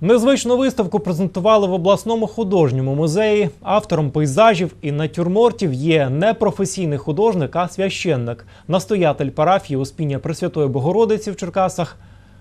Незвичну виставку презентували в обласному художньому музеї. Автором пейзажів і натюрмортів є не професійний художник, а священник, настоятель парафії Успіння Пресвятої Богородиці в Черкасах.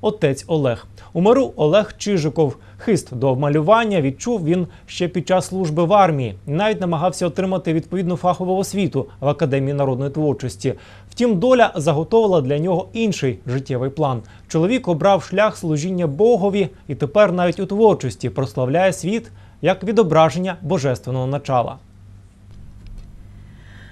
Отець Олег у миру Олег Чижиков. Хист до малювання відчув він ще під час служби в армії. Навіть намагався отримати відповідну фахову освіту в академії народної творчості. Втім, доля заготовила для нього інший життєвий план. Чоловік обрав шлях служіння Богові і тепер навіть у творчості прославляє світ як відображення божественного начала.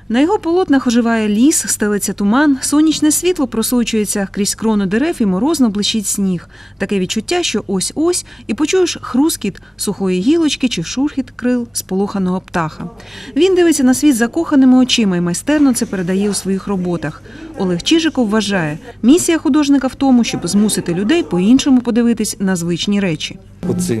На його полотнах оживає ліс, стелиться туман, сонячне світло просочується крізь крону дерев і морозно блищить сніг. Таке відчуття, що ось-ось і почуєш хрускіт сухої гілочки чи шурхіт крил сполоханого птаха. Він дивиться на світ закоханими очима і майстерно це передає у своїх роботах. Олег Чижиков вважає, місія художника в тому, щоб змусити людей по-іншому подивитись на звичні речі. Оцей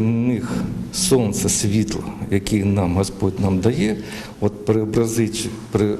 миг сонця, світла, який нам Господь нам дає, от преобразити, при,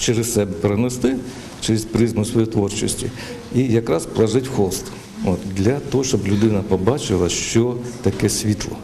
через себе перенести, через призму своєї творчості, і якраз положити в холст. От, для того, щоб людина побачила, що таке світло.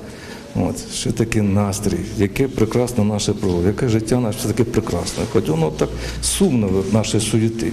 От, що таке настрій, яке прекрасне наше природа, яке життя наше таке прекрасне. Хоч воно так сумно від нашої суєти,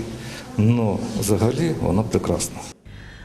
але взагалі воно прекрасне.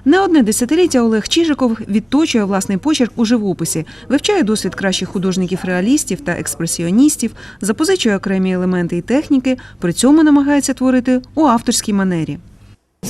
Не одне десятиліття Олег Чижиков відточує власний почерк у живописі, вивчає досвід кращих художників-реалістів та експресіоністів, запозичує окремі елементи і техніки, при цьому намагається творити у авторській манері.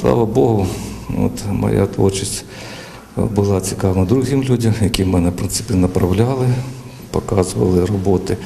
Слава Богу, от моя творчість була цікава другим людям, які мене в принципі направляли, показували роботи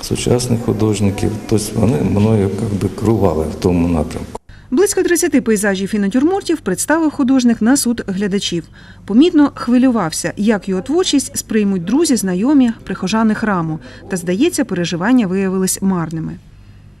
сучасних художників. Тобто вони мною як би керували в тому напрямку. Близько 30 пейзажів і натюрмортів представив художник на суд глядачів. Помітно хвилювався, як його творчість сприймуть друзі, знайомі, прихожани храму. Та, здається, переживання виявились марними.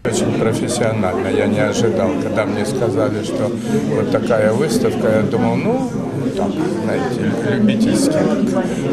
Очень профессионально. Я не ожидал, когда мне сказали, что вот такая выставка. Я думал, ну, так, знаете, любительски.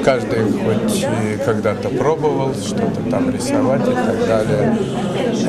Каждый хоть и когда-то пробовал что-то там рисовать и так далее.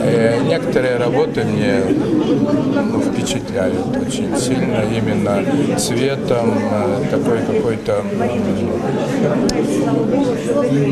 Э, Некоторые работы мне ну, впечатляют очень сильно именно цветом, э, такой какой-то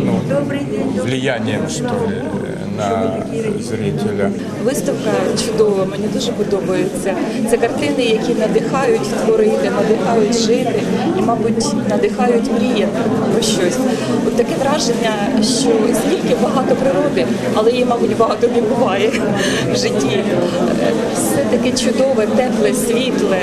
ну, влиянием, что ли, на зрителя. Виставка чудова, мені дуже подобається. Це картини, які надихають творити, надихають жити і, мабуть, надихають мріяти про щось. От таке враження, що скільки багато природи, але її, мабуть, багато не буває в житті. Е, Все таке чудове, тепле, світле.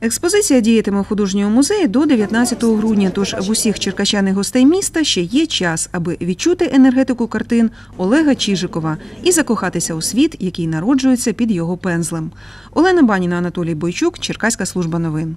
Експозиція діятиме в художньому музеї до 19 грудня. Тож в усіх черкащаних гостей міста ще є час, аби відчути енергетику картин Олега Чижикова і закохатися у світ, який народжується під його пензлем. Олена Баніна, Анатолій Бойчук, Черкаська служба новин.